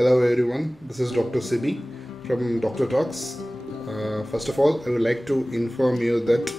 Hello everyone, this is Dr. Cibi from Dr. Talks. Uh, first of all, I would like to inform you that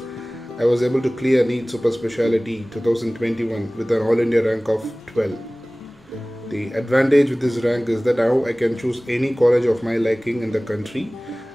I was able to clear NEET Super Speciality 2021 with an All India rank of 12. The advantage with this rank is that now I can choose any college of my liking in the country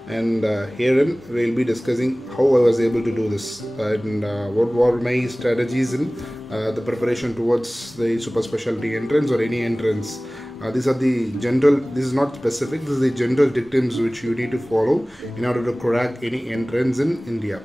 and uh, herein we'll be discussing how I was able to do this and uh, what were my strategies in uh, the preparation towards the super specialty entrance or any entrance. Uh, these are the general, this is not specific, this is the general dictums which you need to follow in order to crack any entrance in India.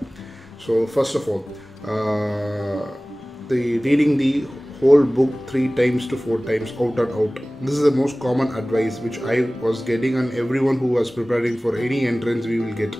So first of all, uh, the reading the whole book three times to four times out and out. This is the most common advice which I was getting and everyone who was preparing for any entrance we will get.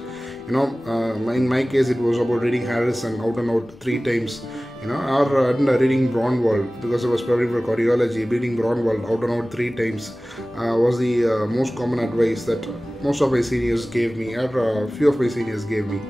You know, uh, in my case it was about reading Harrison out and out three times. You know, or uh, reading Braunwald because I was preparing for cardiology. Reading Braunwald out and out three times uh, was the uh, most common advice that most of my seniors gave me, or a uh, few of my seniors gave me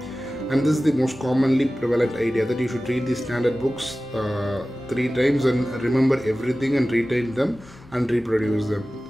and this is the most commonly prevalent idea that you should read the standard books uh, three times and remember everything and retain them and reproduce them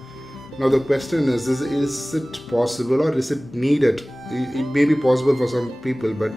now the question is, is is it possible or is it needed? It may be possible for some people but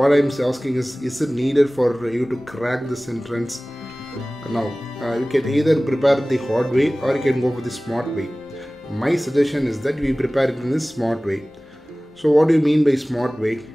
what i'm asking is is it needed for you to crack this entrance now uh, you can either prepare the hard way or you can go for the smart way. My suggestion is that we prepare it in the smart way. So what do you mean by smart way?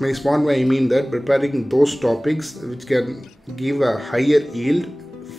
By smart way I mean that preparing those topics which can give a higher yield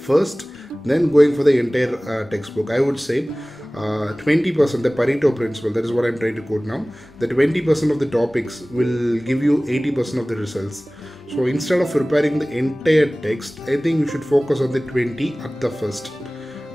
first then going for the entire uh, textbook I would say uh, 20% the Pareto principle that is what I'm trying to quote now the 20% of the topics will give you 80% of the results. So instead of preparing the entire text I think you should focus on the 20 at the first.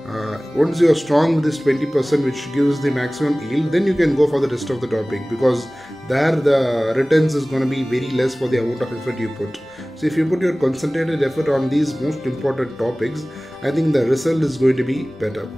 Uh, once you are strong with this 20% which gives the maximum yield then you can go for the rest of the topic because there the returns is going to be very less for the amount of effort you put. So if you put your concentrated effort on these most important topics i think the result is going to be better.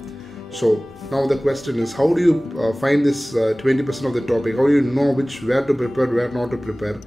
So now the question is how do you uh, find this uh, 20% of the topic? How do you know which where to prepare where not to prepare?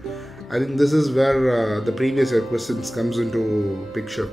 I think this is where uh, the previous questions comes into picture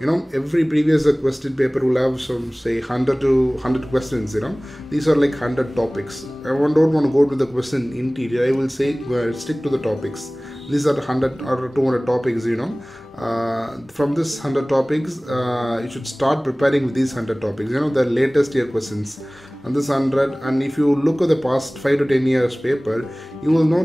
you know every previous question paper will have some say 100 to 100 questions you know. These are like 100 topics. I don't want to go to the question interior i will say well, stick to the topics. These are 100 or 200 topics you know. Uh, from this 100 topics uh, you should start preparing with these 100 topics you know the latest year questions. And this 100 and if you look at the past 5 to 10 years paper you will know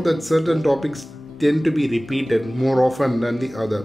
that certain topics tend to be repeated more often than the other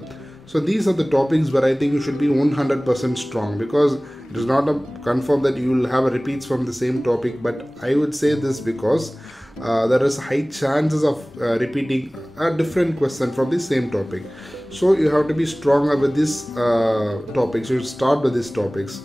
so these are the topics where I think you should be 100% strong because it is not a confirm that you will have repeats from the same topic. But I would say this because uh, there is high chances of uh, repeating a different question from the same topic. So you have to be stronger with these uh, topics. You start with these topics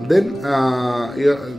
then uh,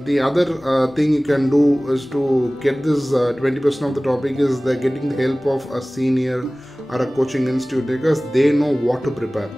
the other uh, thing you can do is to get this uh, 20% of the topic is the getting the help of a senior or a coaching institute because they know what to prepare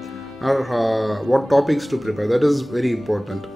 or uh, what topics to prepare. That is very important.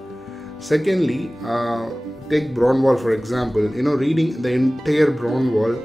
Secondly uh, take Braunwald for example. You know reading the entire Braunwald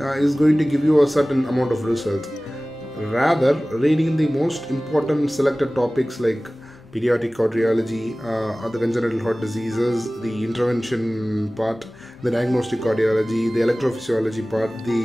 uh, is going to give you a certain amount of results. Rather reading the most important selected topics like pediatric cardiology, uh, the congenital heart diseases, the intervention part, the diagnostic cardiology, the electrophysiology part, the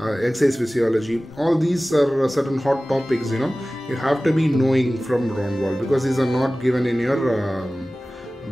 uh, uh, exercise physiology. All these are certain hot topics. You know, you have to be knowing from Braunwald because these are not given in your um,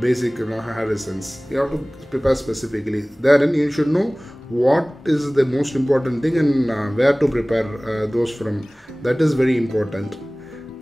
basic you know, Harrison's. You have to prepare specifically. Then you should know what is the most important thing and uh, where to prepare uh, those from. That is very important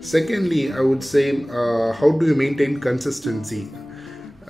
Secondly, I would say, uh, how do you maintain consistency?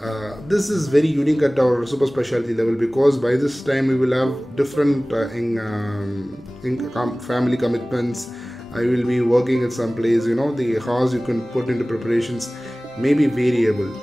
Uh, this is very unique at our super specialty level because by this time we will have different uh, in, um, in com- family commitments. I will be working at some place, you know, the hours you can put into preparations may be variable.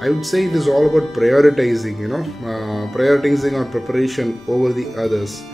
I would say it is all about prioritizing, you know, uh, prioritizing our preparation over the others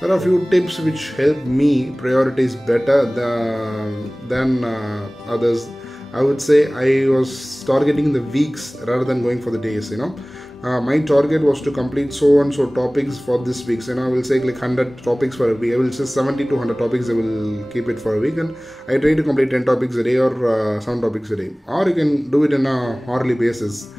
there are a few tips which help me prioritize better than, than uh, others. I would say i was targeting the weeks rather than going for the days you know. Uh, my target was to complete so and so topics for this week. So, you know, i will say like 100 topics for a week. I will say 70 to 100 topics i will keep it for a week. And i try to complete 10 topics a day or uh, 7 topics a day. Or you can do it in a hourly basis.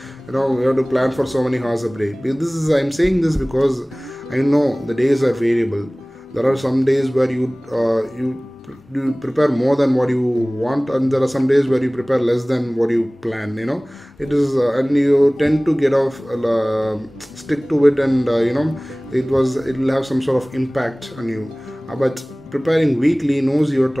You know we have to plan for so many hours a day. This is i'm saying this because i know the days are variable. There are some days where you uh, you you prepare more than what you want and there are some days where you prepare less than what you plan you know. It is uh, and you tend to get off uh, stick to it and uh, you know it was it will have some sort of impact on you. Uh, but preparing weekly knows you're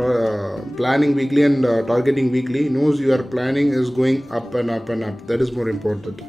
uh, planning weekly and uh, targeting weekly knows your planning is going up and up and up. That is more important.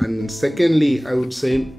And secondly i would say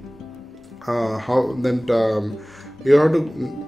how then um, you have to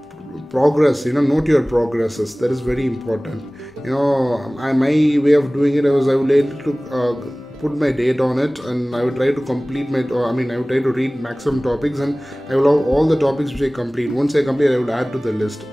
progress you know note your progresses. That is very important. You know I, my way of doing it was i would like to uh, put my date on it and i would try to complete my uh, i mean i would try to read maximum topics and i will have all the topics which i complete. Once i complete i would add to the list.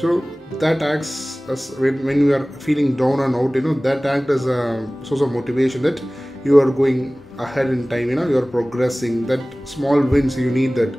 So that acts as when, when you are feeling down and out you know that acts as a source of motivation that you are going ahead in time you know you are progressing. That small wins you need that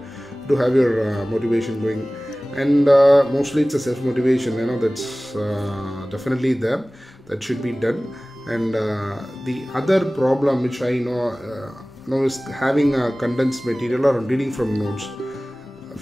to have your uh, motivation going. And uh, mostly it's a self motivation you know that's uh, definitely there. That should be done. And uh, the other problem which i know uh, know is having a condensed material or reading from notes.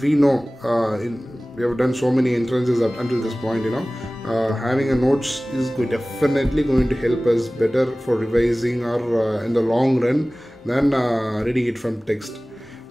We know uh, in, we have done so many entrances up until this point you know. Uh, having a notes is definitely going to help us better for revising or in the long run than reading it from text.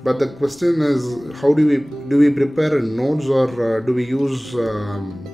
But the question is how do we do we prepare notes or uh, do we use um,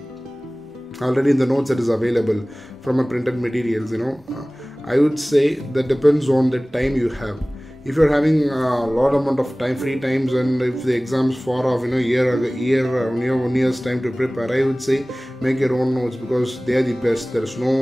already in the notes that is available from a printed materials you know? Uh, i would say that depends on the time you have if you're having a lot amount of time free times and if the exams far off you know year year one year one year's time to prepare i would say make your own notes because they are the best. There's no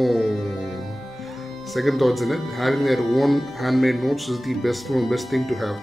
second thoughts in it. Having their own handmade notes is the best one best thing to have.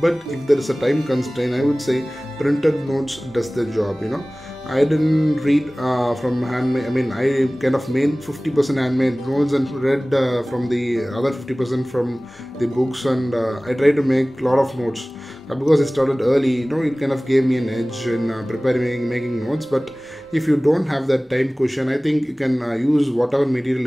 But if there is a time constraint i would say printed notes does the job you know i didn't read uh, from handmade i mean i kind of made 50% handmade notes and read uh, from the other 50% from the books and uh, i tried to make a lot of notes uh, because i started early you know it kind of gave me an edge in uh, preparing making notes but if you don't have that time cushion i think you can uh, use whatever material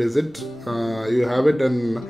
is it you have it and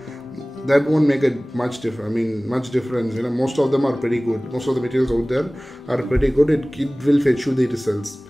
that won't make it much difference. I mean, much difference. You know, most of them are pretty good. Most of the materials out there are pretty good. It, it will fetch you the results.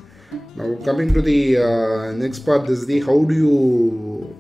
Now, coming to the uh, next part, this is the how do you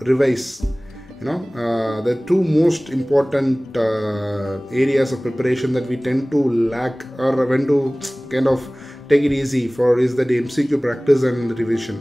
revise. You know, uh, the two most important uh, areas of preparation that we tend to lack or when to kind of take it easy for is that the MCQ practice and revision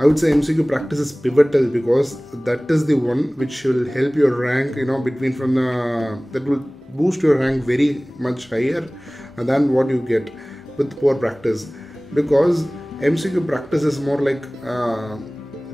I would say MCQ practice is pivotal because that is the one which will help your rank, you know, between from the that will boost your rank very much higher than what you get with poor practice. Because MCQ practice is more like uh,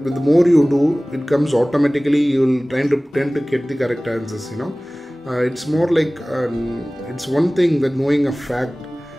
with the more you do, it comes automatically. You'll try to tend to get the correct answers. You know, uh, it's more like um, it's one thing that knowing a fact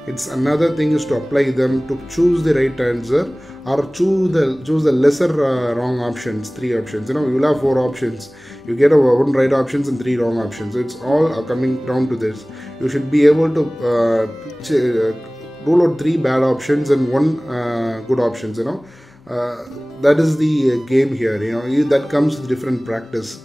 it's another thing is to apply them to choose the right answer or choose the choose the lesser uh, wrong options three options you know you'll have four options you get a one right options and three wrong options so it's all uh, coming down to this you should be able to uh, uh, rule out three bad options and one uh, good options you know. Uh, that is the game here you know. You, that comes with different practice.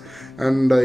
And uh,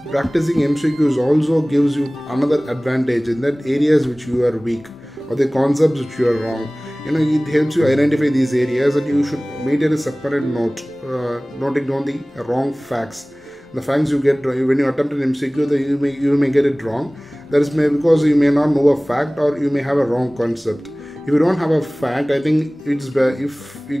practicing mcqs also gives you another advantage in that areas which you are weak or the concepts which you are wrong. You know it helps you identify these areas and you should maintain a separate note uh, noting down the wrong facts the facts you get when you attempt an mcq you may you may get it wrong. That is may because you may not know a fact or you may have a wrong concept. If you don't have a fact i think it's if you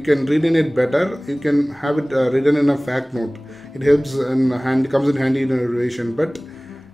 can read in it better you can have it uh, written in a fact note. It helps and hand comes in handy in a relation. But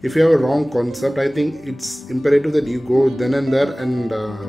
if you have a wrong concept i think it's imperative that you go then and there and uh,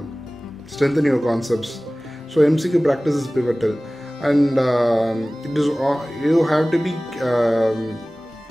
strengthen your concepts. So mcq practice is pivotal. And um, it is uh, you have to be um,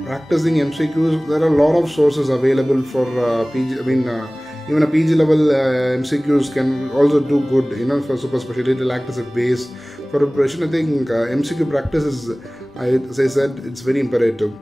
practicing mcqs there are a lot of sources available for uh, pg i mean uh, even a pg level uh, mcqs can also do good you know for super specialty a base for preparation i think uh, mcq practice is I, as i said it's very imperative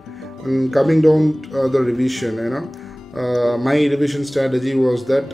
and coming down uh, the revision you know uh, my revision strategy was that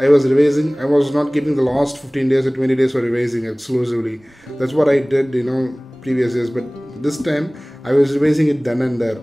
I was revising. I was not keeping the last 15 days or 20 days for revising exclusively. That's what I did, you know, previous years. But this time I was revising it then and there.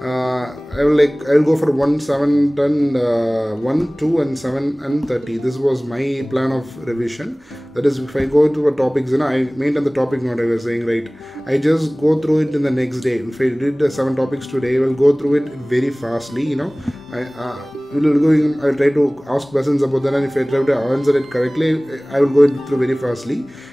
uh, I will like I will go for one seven and uh, one two and seven and thirty. This was my plan of revision. That is, if I go to a topics, you know, I maintain the topic what I was saying, right? I just go through it in the next day. If I did the seven topics today, I will go through it very fastly. You know, I uh, will go. I'll try to ask questions about that, and if I try to answer it correctly, I will go through very fastly.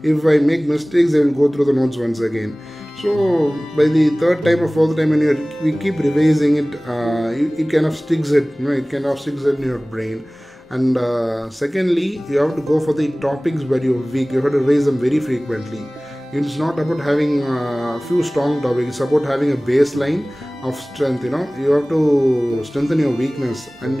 If I make mistakes, I will go through the notes once again so by the third time or fourth time when you we keep revising it uh, it, it, kind of sticks it you know it kind of sticks it in your brain. And uh, secondly you have to go for the topics where you're weak. You have to revise them very frequently. It's not about having a few strong topics. It's about having a baseline of strength you know. You have to strengthen your weakness. And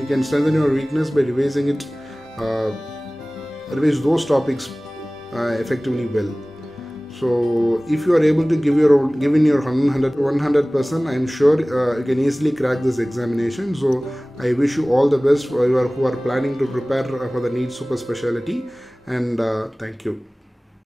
you can strengthen your weakness by revising it uh, revise those topics uh, effectively well so if you are able to give your give in your 100 percent i'm sure uh, you can easily crack this examination. So i wish you all the best for who are planning to prepare for the NEET super specialty and uh, thank you